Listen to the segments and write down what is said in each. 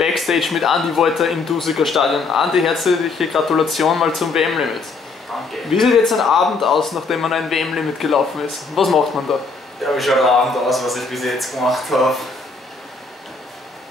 Backstage mit Andy Wolter im Dusiger Stadion. Andy, herzliche Gratulation mal zum WM-Limit. Danke. Wie sieht jetzt ein Abend aus, nachdem man ein WM-Limit gelaufen ist? Was macht man da? Ja, wie schaut der Abend aus, was ich bis jetzt gemacht habe?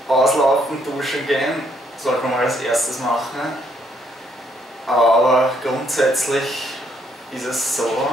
Auslaufen, duschen gehen, sollte man mal als erstes machen. Aber grundsätzlich ist es so,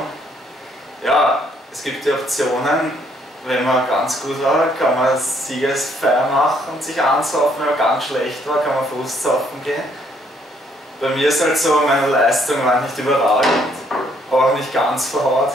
ja, es gibt die Optionen, wenn man ganz gut war, kann man Siegesfeier machen und sich ansaufen, wenn man ganz schlecht war, kann man Frustsaufen gehen. Bei mir ist halt so, meine Leistung war nicht überragend, auch nicht ganz verhaut.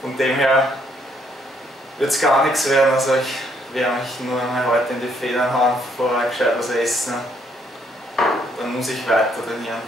Von dem her wird es gar nichts werden, also ich werde mich nur einmal heute in die Federn hauen, vorher gescheit was essen. Dann muss ich weiter trainieren,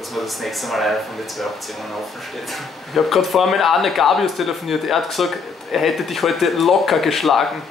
dass mir das nächste Mal eine von den zwei Optionen offen steht. Ich habe gerade vorher mit Arne Gabius telefoniert. Er hat gesagt, er hätte dich heute locker geschlagen.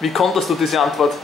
Wie konntest du diese Antwort?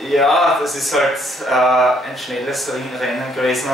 Ja, das ist halt äh, ein schnelles Rennen gewesen,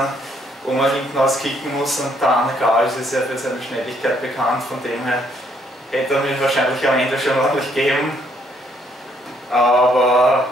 wo man hinten aus kicken muss und der Arne Gabius ist ja für seine Schnelligkeit bekannt, von dem her hätte er mich wahrscheinlich am Ende schon ordentlich geben. Aber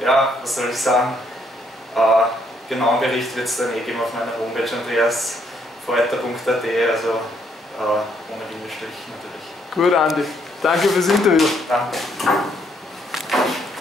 ja, was soll ich sagen? Äh, genauen Bericht wird es dann eh geben auf meiner Homepage andreasfreuter.at, also äh, ohne Bindestrich natürlich. Gut, Andi. Danke fürs Interview. Danke.